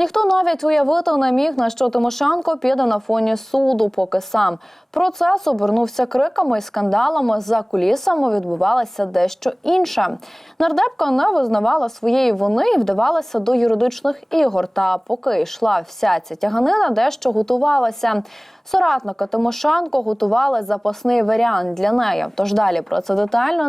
Ніхто навіть уявити не міг, на що Тимошенко піде на фоні суду, поки сам процес обернувся криками і скандалами. За кулісами відбувалося дещо інше. Нардепка не визнавала своєї вини і вдавалася до юридичних ігор. Та поки йшла вся ця тяганина, дещо готувалася. Соратника Тимошенко готували запасний варіант для неї. Тож далі про це детально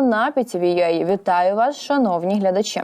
на PTV.ua. Вітаю вас, шановні глядачі.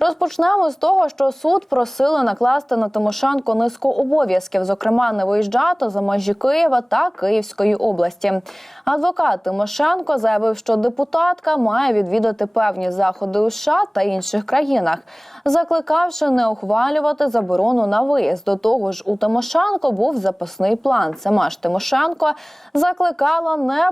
Розпочнемо з того, що суд просили накласти на Тимошенко низку обов'язків, зокрема не виїжджати за межі Києва та Київської області. Адвокат Тимошенко заявив, що депутатка має відвідати певні заходи у США та інших країнах, закликавши не ухвалювати заборону на виїзд. До того ж, у Тимошенко був запасний план. Сама ж Тимошенко закликала не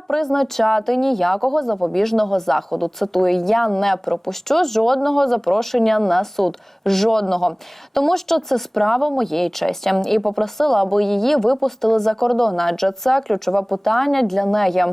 призначати ніякого запобіжного заходу. Цитую: я не пропущу жодного запрошення на суд, жодного, тому що це справа моєї честі, і попросила, аби її випустили за кордон, адже це ключове питання для неї.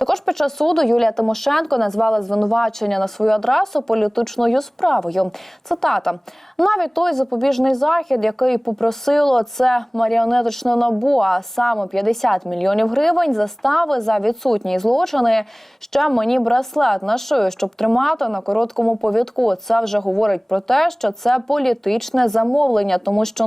Також під час суду Юлія Тимошенко назвала звинувачення на свою адресу політичною справою. Цитата: навіть той запобіжний захід, який попросило це маріонеточне набу, а саме 50 мільйонів гривень застави за відсутні злочини. Ще мені браслет на шию, щоб тримати на короткому повідку. Це вже говорить про те, що це політичне замовлення, тому що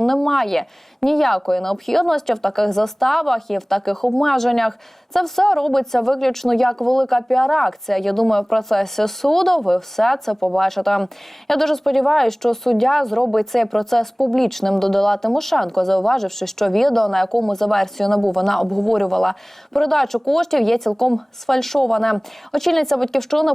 немає ніякої необхідності в таких заставах і в таких обмеженнях. Це все робиться виключно як велика піар-акція. Я думаю, в процесі суду ви все це побачите. Я дуже сподіваюся, що суддя зробить цей процес публічним. Додала Тимошенко, зауваживши, що відео, на якому за версією набу вона обговорювала передачу коштів, є цілком сфальшоване. Очільниця батьківщини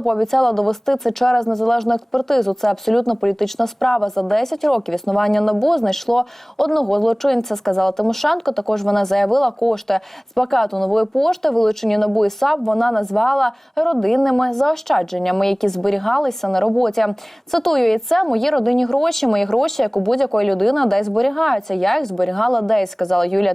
пообіцяла довести це через незалежну експертизу. Це абсолютно політична справа. За 10 років існування набу знайшло одного злочинця. Сказала Тимошенко. Також вона заявила кошти з пакету нової пошти, вилучені набу і САП. Вона назвала родинними заощадженнями, які зберігалися на роботі. Цитую, і це мої родинні гроші. Мої гроші, як у будь-якої людини, десь зберігаються. Я їх зберігала десь, сказала Юлія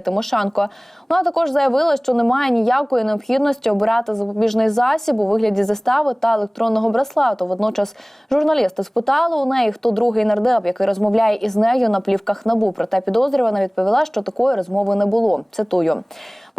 Тимошенко. Вона також заявила, що немає ніякої необхідності обирати запобіжний засіб у вигляді застави та електронного браслету. Водночас журналісти спитали у неї, хто другий нардеп, який розмовляє із нею на плівках набу. Проте підозрювана відповіла, що такої розмови не було. Цитую.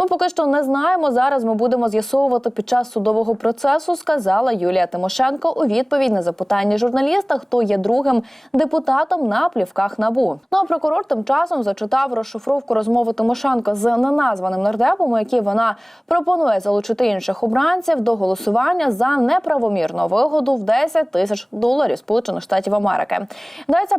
Ми поки що не знаємо. Зараз ми будемо з'ясовувати під час судового процесу, сказала Юлія Тимошенко у відповідь на запитання журналіста, хто є другим депутатом на плівках набу. Ну а прокурор тим часом зачитав розшифровку розмови Тимошенко з неназваним нардепом, у вона пропонує залучити інших обранців до голосування за неправомірну вигоду в 10 тисяч доларів Сполучених Штатів Америки. Йдеться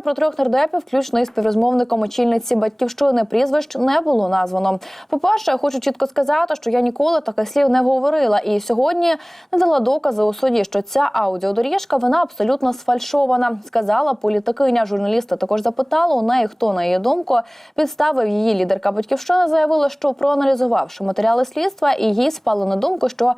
про трьох нардепів, включно із співрозмовником очільниці батьківщини. Прізвищ не було названо. По перше, я хочу чітко сказати, що я ніколи таких слів не говорила, і сьогодні не дала докази у суді, що ця аудіодоріжка вона абсолютно сфальшована. Сказала політикиня. Журналіста також запитала у неї, хто на її думку підставив її лідерка батьківщини. Заявила, що проаналізувавши матеріали слідства, і їй спало на думку, що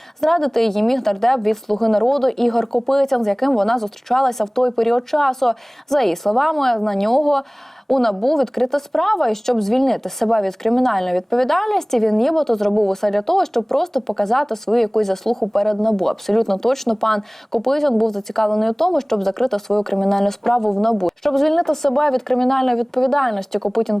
зрадити її міг нардеп від слуги народу Ігор Копитян, з яким вона зустрічалася в той період часу. За її словами, на нього. У набу відкрита справа, і щоб звільнити себе від кримінальної відповідальності, він нібито зробив усе для того, щоб просто показати свою якусь заслугу перед набу. Абсолютно точно пан Копитін був зацікавлений у тому, щоб закрити свою кримінальну справу в набу. Щоб звільнити себе від кримінальної відповідальності, Копитін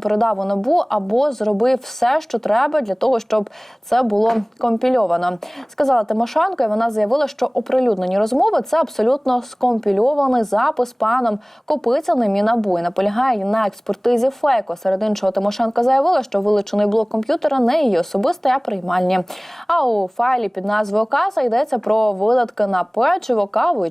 передав у набу або зробив все, що треба для того, щоб це було компільовано. Сказала Тимошенко, і вона заявила, що оприлюднені розмови це абсолютно скомпільований запис паном Копитяним і набу. І наполягає на експертизі фейку. Серед іншого Тимошенко заявила, що вилучений блок комп'ютера не її особистий, а приймальні. А у файлі під назвою Каса йдеться про видатки на печиво, каву і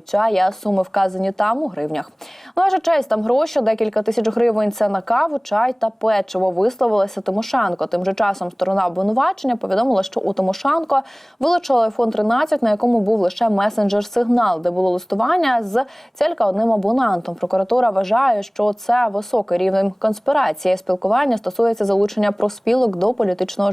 чай, а суми вказані там у гривнях. Ваша честь, там гроші, декілька тисяч гривень. Це на каву, чай та печиво. Висловилася Тимошенко. Тим же часом сторона обвинувачення повідомила, що у Тимошенко вилучили iPhone 13, на якому був лише месенджер-сигнал, де було листування з тільки одним абонентом. Прокуратура вважає, що це високий рівень конспірації. Спілкування стосується залучення проспілок до політичного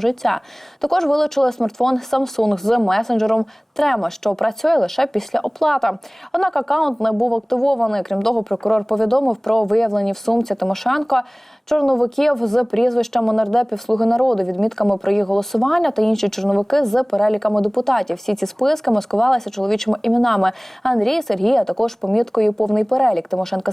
життя. Також вилучили смартфон Samsung з месенджером Трема, що працює лише після оплати. Однак акаунт не був активований. Крім того, прокурор повідомив про виявлені в сумці Тимошенко чорновиків з прізвищами нардепів Слуги народу, відмітками про їх голосування та інші чорновики з переліками депутатів. Всі ці списки маскувалися чоловічими іменами Андрій, Сергій, а також поміткою повний перелік. Тимошенко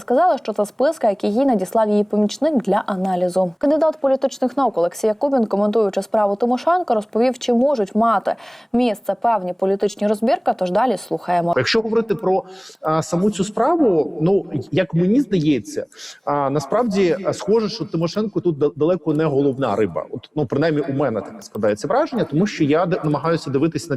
сказала, що це списки, які їй надіслав її помічник помічник для аналізу. Кандидат політичних наук Олексій Якубін, коментуючи справу Тимошенко, розповів, чи можуть мати місце певні політичні розбірки. Тож далі слухаємо. Якщо говорити про а, саму цю справу, ну як мені здається, а, насправді схоже, що Тимошенко тут далеко не головна риба. От ну принаймні у мене таке складається враження, тому що я намагаюся дивитися на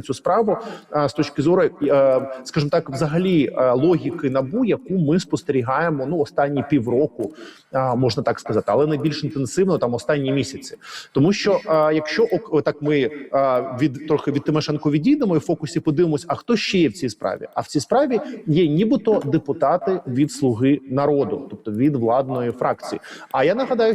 цю справу а, з точки зору, е, скажімо так, взагалі е, логіки набу, яку ми спостерігаємо ну останні півроку, а, можна так сказати, але найбільш інтенсивно там останні місяці. Тому що а, якщо так ми а, від трохи від Тимошенко відійдемо і в фокусі подивимось, а хто ще є в цій справі? А в цій справі є нібито депутати від слуги народу, тобто від владної фракції. А я нагадаю,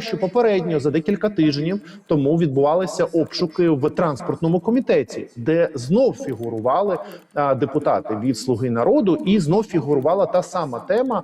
що попередньо за декілька тижнів тому відбувалися обшуки в транспортному комітеті, де знов фігурували а, депутати від слуги народу, і знов фігурувала та сама тема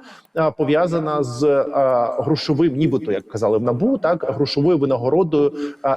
пов'язана з а, грошовим, нібито як казали в набу, так грошовою винагородою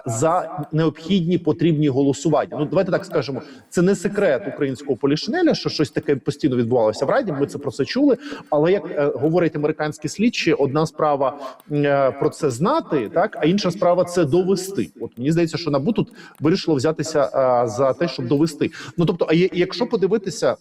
за необхідні потрібні голосування. Ну давайте так скажемо, це не секрет українського полішинеля, що щось таке постійно відбувалося в раді. Ми це про це чули. Але як е, говорять американські слідчі, одна справа е, про це знати, так а інша справа це довести. От мені здається, що набу тут вирішило взятися за те, щоб довести. Ну тобто, а якщо подивитися.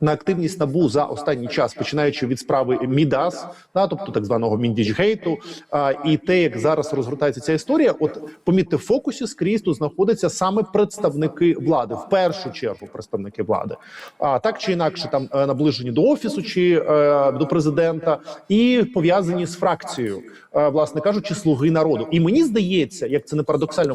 На активність набу за останній час, починаючи від справи Мідас, да, тобто так званого Міндічгейту, а, і те, як зараз розгортається ця історія, от помітьте, в фокусі скрізь тут знаходяться саме представники влади, в першу чергу представники влади, а так чи інакше, там е, наближені до офісу чи е, до президента, і пов'язані з фракцією, е, власне кажучи, слуги народу. І мені здається, як це не парадоксально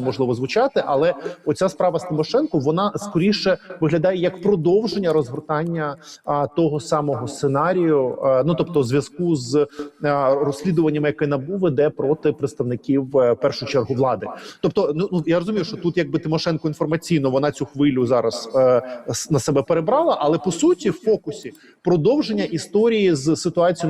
можливо звучати, але оця справа з Тимошенко вона скоріше виглядає як продовження розгортання а, того самого сценарію, а, ну тобто зв'язку з а, розслідуванням, яке НАБУ веде проти представників е, в першу чергу влади. Тобто, ну ну, я розумію, що тут якби Тимошенко інформаційно вона цю хвилю зараз е, с- на себе перебрала, але по суті в фокусі продовження історії з ситуацією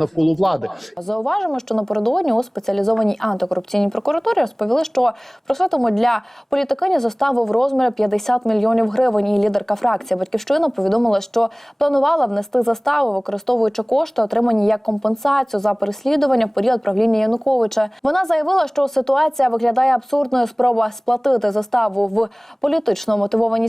навколо влади. Зауважимо, що напередодні у спеціалізованій антикорупційній прокуратурі розповіли, що проситимуть для політикині заставу в розмірі 50 мільйонів гривень. І лідерка фракції Батьківщина повідомила, що планувала внести заставу, використовуючи кошти, отримані як компенсацію за переслідування в період правління Януковича. Вона заявила, що ситуація виглядає абсурдною. Спроба сплатити заставу в політично мотивованій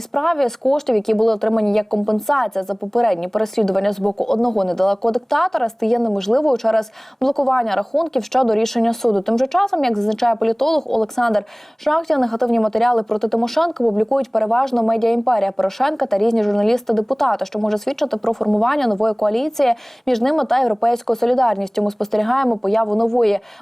справі з коштів, які були отримані як компенсація за попередні переслідування з боку одного недалекого диктатора, стає неможливою через блокування рахунків щодо рішення суду. Тим же часом, як зазначає політолог Олександр Шахтя, негативні матеріали проти Тимошенка публікують переважно медіа імперія Порошенка та різні журналісти-депутати, що може свідчити про формування нової коаліції між ними та європейською солідарністю. Ми спостерігаємо появу нової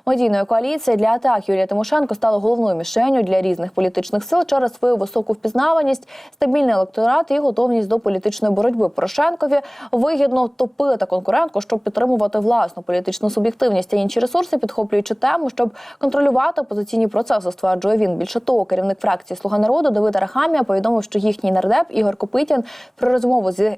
медійної коаліції для атак. Юлія Тимошенко стала головною мішенью для різних політичних сил через свою високу впізнаваність, стабільний електорат і готовність до політичної боротьби. Порошенкові вигідно топити конкурентку, щоб підтримувати власну політичну суб'єктивність та інші ресурси, підхоплюючи тему, щоб контролювати опозиційні процеси. Стверджує він. Більше того, керівник фракції Слуга народу Давид Арахамія повідомив, що їхній нардеп Ігор Копитін, про розмову з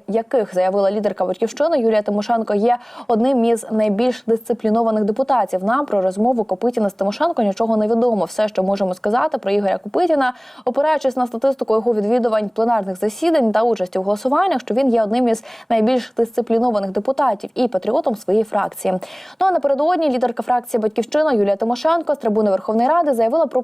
яких заявила лідерка батьківщини Юлія Тимошенко, є одним із найбільш дисциплінованих депутатів. Нам про розмову Копитіна з Тимошенко нічого не відомо. Все, що можемо сказати про Ігоря Копитіна, опираючись на статистику його відвідувань пленарних засідань та участі в голосуваннях, що він є одним із найбільш дисциплінованих депутатів і патріотом своєї фракції. Ну а напередодні лідерка фракції Батьківщина Юлія Тимошенко з трибуни Верховної Ради заявила про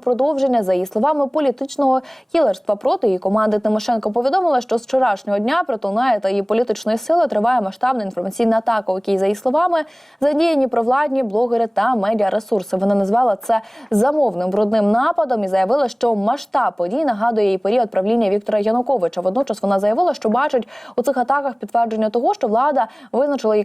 продовження за її словами політичного кілерства проти її команди. Тимошенко повідомила, що з вчорашнього дня проти неї та її політичної сили триває масштабна інформаційна атака, у якій за її словами задіяні провладні блогери та медіаресурси. Вона назвала це замовним брудним нападом і заявила, що масштаб подій нагадує їй період правління Віктора Януковича. Водночас вона заявила, що бачить у цих атаках підтвердження того, що влада визначила її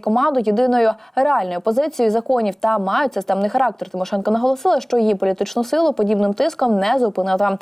команду єдиною реальною позицією законів та мають системний характер. Тимошенко наголосила, що її політичну силу подібним тиском не зупинити.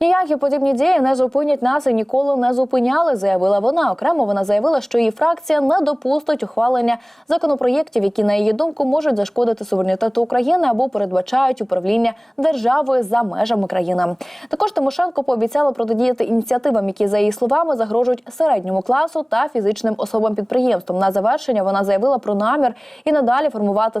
Ніякі подібні дії не зупинять нас і ніколи не зупиняли, заявила вона. Окремо вона заявила, що її фракція не допустить ухвалення законопроєктів, які на її думку можуть зашкодити суверенітету України або передбачають управління державою за межами країни. Також Тимошенко пообіцяла протидіяти ініціативам, які за її словами загрожують середньому класу та фізичним особам підприємствам. На завершення вона заявила про намір і надалі формувати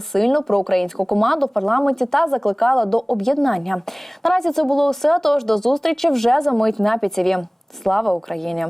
сильну проукраїнську команду в парламенті та закликала до об'єднання. Наразі це було усе. Тож до зустрічі вже за мить на піцеві. Слава Україні!